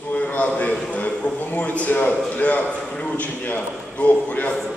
обласної ради е, пропонується для включення до порядку,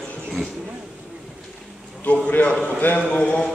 до порядку денного,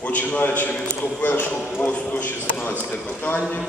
починаючи від 101 по 116 питання.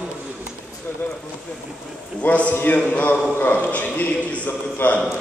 У вас є на руках, чи є якісь запитання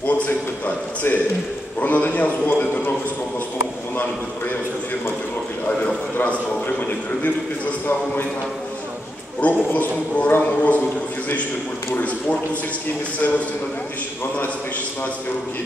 по цих питаннях? Це про надання згоди Тернопільському обласному комунальному підприємству фірма Тернопіль Авіатранс на отримання кредиту під заставу майна, про обласну програму розвитку фізичної культури і спорту в сільській місцевості на 2012-2016 роки,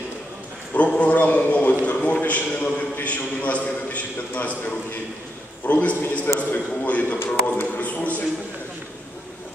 про програму молодь Тернопільщини на 2011-2015 роки, про лист Міністерства екології та природних ресурсів,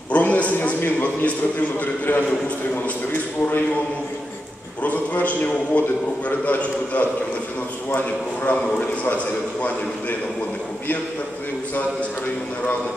про внесення змін в адміністративно-територіальний устрій Монастирського району, про затвердження угоди про передачу видатків на фінансування програми організації рятування людей на водних об'єктах це Сальницька районна рада,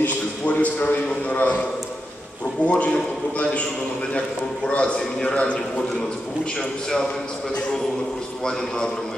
аналогічно Зборівська районна рада, про погодження клопотання щодо надання корпорації мінеральні води Нацбуча, Сятин, спецдозволу на користування надрами,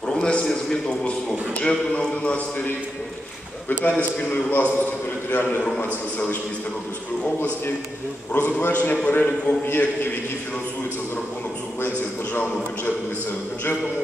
про внесення змін до обласного бюджету на 2011 рік, питання спільної власності територіальної громадських селищ міста Тернопільської області, про затвердження переліку об'єктів, які фінансуються за рахунок субвенцій з державного бюджету місцевим бюджетом у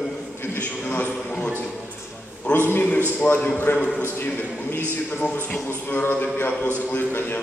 2011 році, про зміни в складі окремих постійних комісій Тернопільської обласної ради 5-го скликання,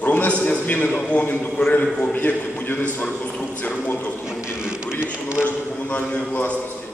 про внесення зміни доповнень до переліку об'єктів будівництва, реконструкції, ремонту автомобільних доріг, що належать до комунальної власності.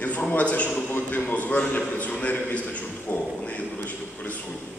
Інформація щодо колективного звернення пенсіонерів міста Чорткова. Вони є, до речі, присутні.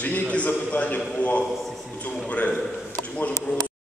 Чи є якісь запитання по цьому переліку? Чи може